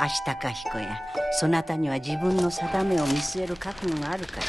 明日か彦やそなたには自分の定めを見据える覚悟があるから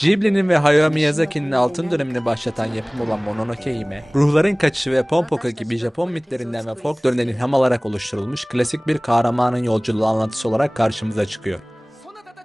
Ghibli'nin ve Hayao Miyazaki'nin altın dönemini başlatan yapım olan Mononoke Hime, ruhların kaçışı ve Pompoka gibi Japon mitlerinden ve folklorundan ilham alarak oluşturulmuş klasik bir kahramanın yolculuğu anlatısı olarak karşımıza çıkıyor.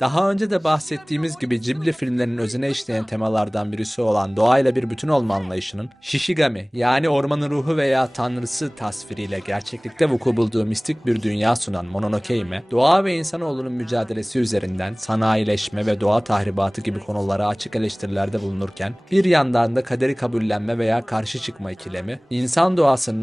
Daha önce de bahsettiğimiz gibi Ghibli filmlerinin özüne işleyen temalardan birisi olan doğayla bir bütün olma anlayışının Shishigami yani ormanın ruhu veya tanrısı tasviriyle gerçeklikte vuku bulduğu mistik bir dünya sunan Mononoke Hime, doğa ve insanoğlunun mücadelesi üzerinden sanayileşme ve doğa tahribatı gibi konulara açık eleştirilerde bulunurken bir yandan da kaderi kabullenme veya karşı çıkma ikilemi, insan doğasının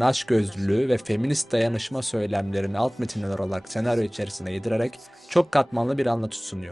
açgözlülüğü ve feminist dayanışma söylemlerini alt metinler olarak senaryo içerisine yedirerek çok katmanlı bir anlatı sunuyor.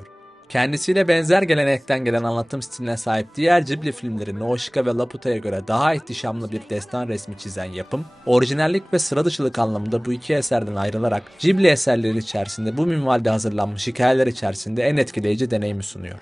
Kendisiyle benzer gelenekten gelen anlatım stiline sahip diğer Ghibli filmleri Nausicaa ve Laputa'ya göre daha ihtişamlı bir destan resmi çizen yapım, orijinallik ve sıra dışılık anlamında bu iki eserden ayrılarak Ghibli eserleri içerisinde bu minvalde hazırlanmış hikayeler içerisinde en etkileyici deneyimi sunuyor.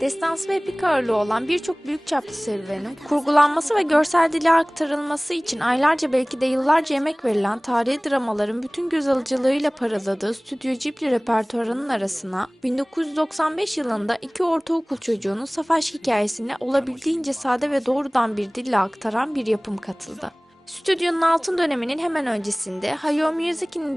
Destansı ve epik ağırlığı olan birçok büyük çaplı serüvenin kurgulanması ve görsel dile aktarılması için aylarca belki de yıllarca emek verilen tarihi dramaların bütün göz alıcılığıyla paraladığı Stüdyo Ghibli repertuarının arasına 1995 yılında iki ortaokul çocuğunun savaş hikayesini olabildiğince sade ve doğrudan bir dille aktaran bir yapım katıldı. Stüdyonun altın döneminin hemen öncesinde Hayao Miyazaki'nin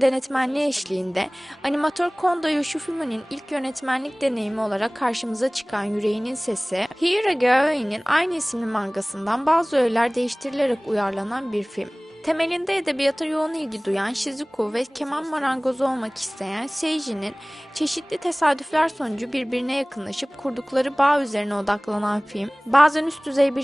denetmenliği eşliğinde animatör Kondo Yoshifumi'nin ilk yönetmenlik deneyimi olarak karşımıza çıkan Yüreğinin Sesi, Hiro Gaoi'nin aynı isimli mangasından bazı öğeler değiştirilerek uyarlanan bir film. Temelinde edebiyata yoğun ilgi duyan Shizuko ve keman marangozu olmak isteyen Seiji'nin çeşitli tesadüfler sonucu birbirine yakınlaşıp kurdukları bağ üzerine odaklanan film, bazen üst düzey bir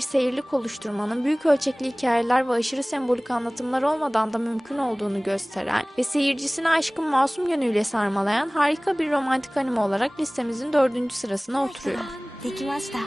seyirlik oluşturmanın büyük ölçekli hikayeler ve aşırı sembolik anlatımlar olmadan da mümkün olduğunu gösteren ve seyircisini aşkın masum yönüyle sarmalayan harika bir romantik anime olarak listemizin dördüncü sırasına oturuyor. できました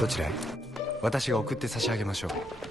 どちらへ私が送って差し上げましょう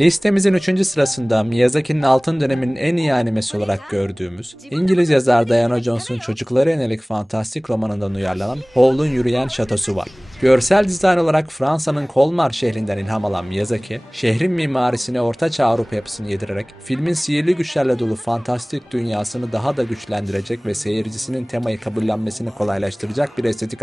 Listemizin 3. sırasında Miyazaki'nin altın döneminin en iyi animesi olarak gördüğümüz İngiliz yazar Diana Jones'un çocuklara yönelik fantastik romanından uyarlanan Howl'un Yürüyen Şatosu var. Görsel dizayn olarak Fransa'nın Colmar şehrinden ilham alan Miyazaki, şehrin mimarisine Ortaçağ Avrupa yapısını yedirerek filmin sihirli güçlerle dolu fantastik dünyasını daha da güçlendirecek ve seyircisinin temayı kabullenmesini kolaylaştıracak bir estetik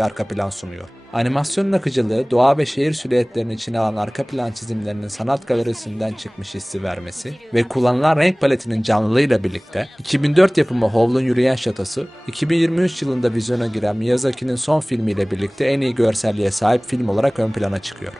arka plan sunuyor. Animasyonun akıcılığı, doğa ve şehir silüetlerini içine alan arka plan çizimlerinin sanat galerisinden çıkmış hissi vermesi ve kullanılan renk paletinin canlılığıyla birlikte 2004 yapımı Howl'un Yürüyen Şatosu, 2023 yılında vizyona giren Miyazaki'nin son filmiyle birlikte en iyi görselliğe sahip film olarak ön plana çıkıyor.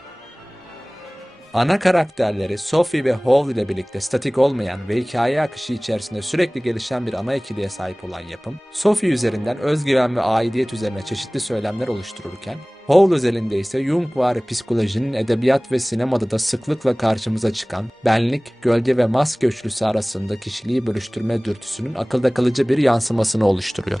Ana karakterleri Sophie ve Howl ile birlikte statik olmayan ve hikaye akışı içerisinde sürekli gelişen bir ana ikiliye sahip olan yapım, Sophie üzerinden özgüven ve aidiyet üzerine çeşitli söylemler oluştururken, Howl özelinde ise Jungvari psikolojinin edebiyat ve sinemada da sıklıkla karşımıza çıkan benlik, gölge ve maske üçlüsü arasında kişiliği bölüştürme dürtüsünün akılda kalıcı bir yansımasını oluşturuyor.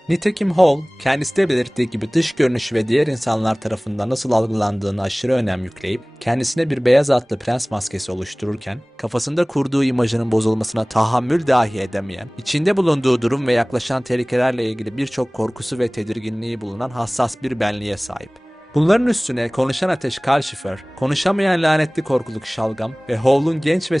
Nitekim Hall, kendisi de belirttiği gibi dış görünüşü ve diğer insanlar tarafından nasıl algılandığını aşırı önem yükleyip, kendisine bir beyaz atlı prens maskesi oluştururken, kafasında kurduğu imajının bozulmasına tahammül dahi edemeyen, içinde bulunduğu durum ve yaklaşan tehlikelerle ilgili birçok korkusu ve tedirginliği bulunan hassas bir benliğe sahip. Bunların üstüne konuşan ateş Kalşifer, konuşamayan lanetli korkuluk Şalgam ve Howl'un genç ve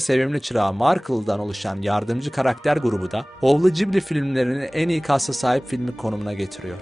sevimli çırağı Markle'dan oluşan yardımcı karakter grubu da Howl'u Ghibli filmlerinin en iyi kasa sahip filmi konumuna getiriyor.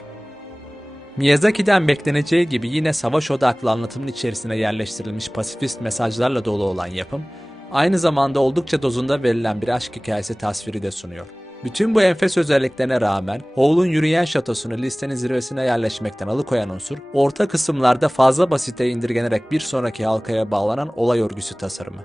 Miyazaki'den bekleneceği gibi yine savaş odaklı anlatımın içerisine yerleştirilmiş pasifist mesajlarla dolu olan yapım, aynı zamanda oldukça dozunda verilen bir aşk hikayesi tasviri de sunuyor. Bütün bu enfes özelliklerine rağmen Howl'un yürüyen şatosunu listenin zirvesine yerleşmekten alıkoyan unsur, orta kısımlarda fazla basite indirgenerek bir sonraki halkaya bağlanan olay örgüsü tasarımı.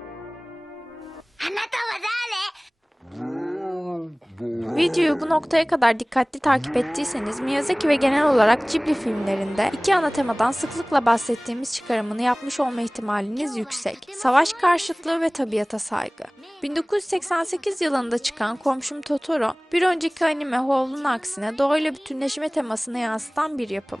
Videoyu bu noktaya kadar dikkatli takip ettiyseniz Miyazaki ve genel olarak Ghibli filmlerinde iki ana temadan sıklıkla bahsettiğimiz çıkarımını yapmış olma ihtimaliniz yüksek. Savaş karşıtlığı ve tabiata saygı. 1988 yılında çıkan Komşum Totoro, bir önceki anime Howl'un aksine doğayla bütünleşme temasını yansıtan bir yapım.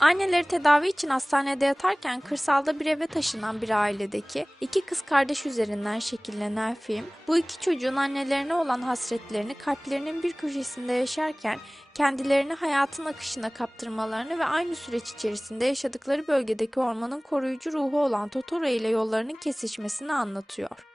Anneleri tedavi için hastanede yatarken kırsalda bir eve taşınan bir ailedeki iki kız kardeş üzerinden şekillenen film, bu iki çocuğun annelerine olan hasretlerini kalplerinin bir köşesinde yaşarken kendilerini hayatın akışına kaptırmalarını ve aynı süreç içerisinde yaşadıkları bölgedeki ormanın koruyucu ruhu olan Totoro ile yollarının kesişmesini anlatıyor.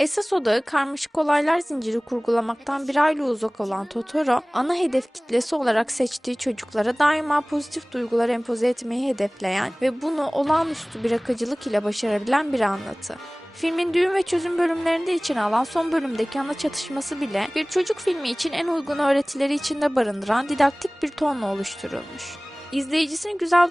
Esas odağı karmaşık olaylar zinciri kurgulamaktan bir aile uzak olan Totoro, ana hedef kitlesi olarak seçtiği çocuklara daima pozitif duygular empoze etmeyi hedefleyen ve bunu olağanüstü bir akıcılık ile başarabilen bir anlatı. Filmin düğün ve çözüm bölümlerinde içine alan son bölümdeki ana çatışması bile bir çocuk filmi için en uygun öğretileri içinde barındıran didaktik bir tonla oluşturulmuş. İzleyicisini güzel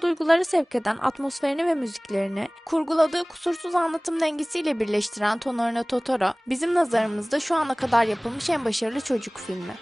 duygulara sevk eden atmosferini ve müziklerini, kurguladığı kusursuz anlatım dengesiyle birleştiren Tonorino Totoro, bizim nazarımızda şu ana kadar yapılmış en başarılı çocuk filmi.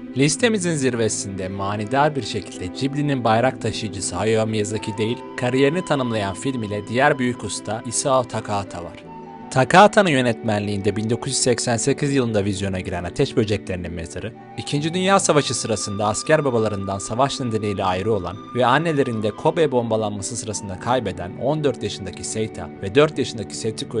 Listemizin zirvesinde manidar bir şekilde Ghibli'nin bayrak taşıyıcısı Hayao Miyazaki değil, kariyerini tanımlayan film ile diğer büyük usta Isao Takahata var. Takahata'nın yönetmenliğinde 1988 yılında vizyona giren Ateş Böceklerinin Mezarı, İkinci Dünya Savaşı sırasında asker babalarından savaş nedeniyle ayrı olan ve annelerinde Kobe bombalanması sırasında kaybeden 14 yaşındaki Seita ve 4 yaşındaki Setsuko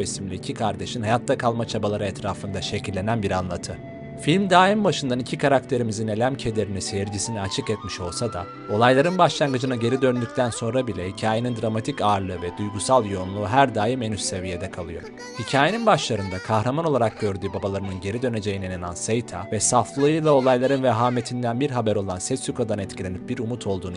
isimli iki kardeşin hayatta kalma çabaları etrafında şekillenen bir anlatı. Film daha en başından iki karakterimizin elem kederini seyircisine açık etmiş olsa da, olayların başlangıcına geri döndükten sonra bile hikayenin dramatik ağırlığı ve duygusal yoğunluğu her daim en üst seviyede kalıyor. Hikayenin başlarında kahraman olarak gördüğü babalarının geri döneceğine inanan Seita ve saflığıyla olayların vehametinden bir haber olan Setsuko'dan etkilenip bir umut olduğunu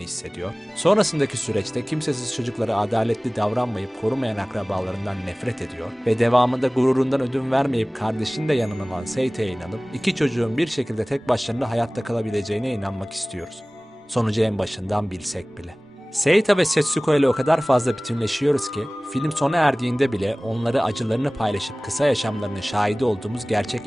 hissediyor. Sonrasındaki süreçte kimsesiz çocuklara adaletli davranmayıp korumayan akrabalarından nefret ediyor ve devamında gururundan ödün vermeyip kardeşinin de yanına alan Seita'ya inanıp iki çocuğun bir şekilde tek başlarına hayatta kalabileceğine inanmak istiyoruz. Sonucu en başından bilsek bile. Seita ve Setsuko ile o kadar fazla bütünleşiyoruz ki film sona erdiğinde bile onları acılarını paylaşıp kısa yaşamlarının şahidi olduğumuz gerçek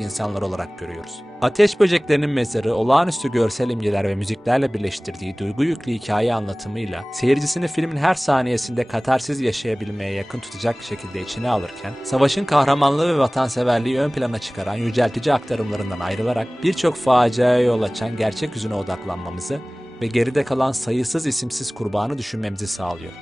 insanlar olarak görüyoruz. Ateş Böceklerinin Mezarı olağanüstü görsel imgeler ve müziklerle birleştirdiği duygu yüklü hikaye anlatımıyla seyircisini filmin her saniyesinde katarsiz yaşayabilmeye yakın tutacak şekilde içine alırken savaşın kahramanlığı ve vatanseverliği ön plana çıkaran yüceltici aktarımlarından ayrılarak birçok faciaya yol açan gerçek yüzüne odaklanmamızı ve geride kalan sayısız isimsiz kurbanı düşünmemizi sağlıyor.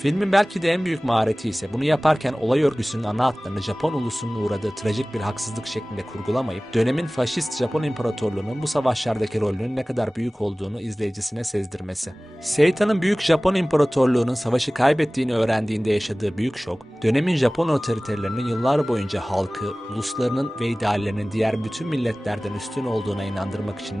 Filmin belki de en büyük mahareti ise bunu yaparken olay örgüsünün ana hatlarını Japon ulusunun uğradığı trajik bir haksızlık şeklinde kurgulamayıp dönemin faşist Japon İmparatorluğu'nun bu savaşlardaki rolünün ne kadar büyük olduğunu izleyicisine sezdirmesi. Seita'nın büyük Japon İmparatorluğu'nun savaşı kaybettiğini öğrendiğinde yaşadığı büyük şok, dönemin Japon otoriterlerinin yıllar boyunca halkı, uluslarının ve ideallerinin diğer bütün milletlerden üstün olduğuna inandırmak için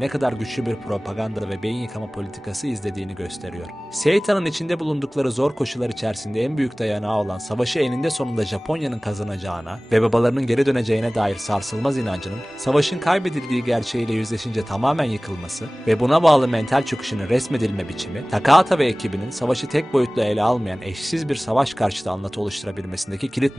ne kadar güçlü bir propaganda ve beyin yıkama politikası izlediğini gösteriyor. Seita'nın içinde bulundukları zor koşullar içerisinde en büyük dayanağı olan savaşı eninde sonunda Japonya'nın kazanacağına ve babalarının geri döneceğine dair sarsılmaz inancının savaşın kaybedildiği gerçeğiyle yüzleşince tamamen yıkılması ve buna bağlı mental çöküşünün resmedilme biçimi, Takahata ve ekibinin savaşı tek boyutlu ele almayan eşsiz bir savaş karşıtı anlatı oluşturabilmesindeki kilit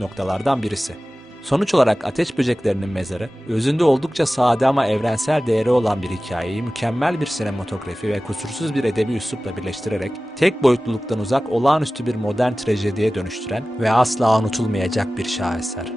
noktalardan birisi. Sonuç olarak ateş böceklerinin mezarı, özünde oldukça sade ama evrensel değeri olan bir hikayeyi mükemmel bir sinematografi ve kusursuz bir edebi üslupla birleştirerek tek boyutluluktan uzak olağanüstü bir modern trajediye dönüştüren ve asla unutulmayacak bir şaheser.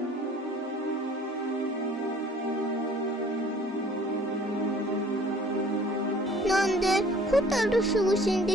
Nande, kurtarışı bu şimdi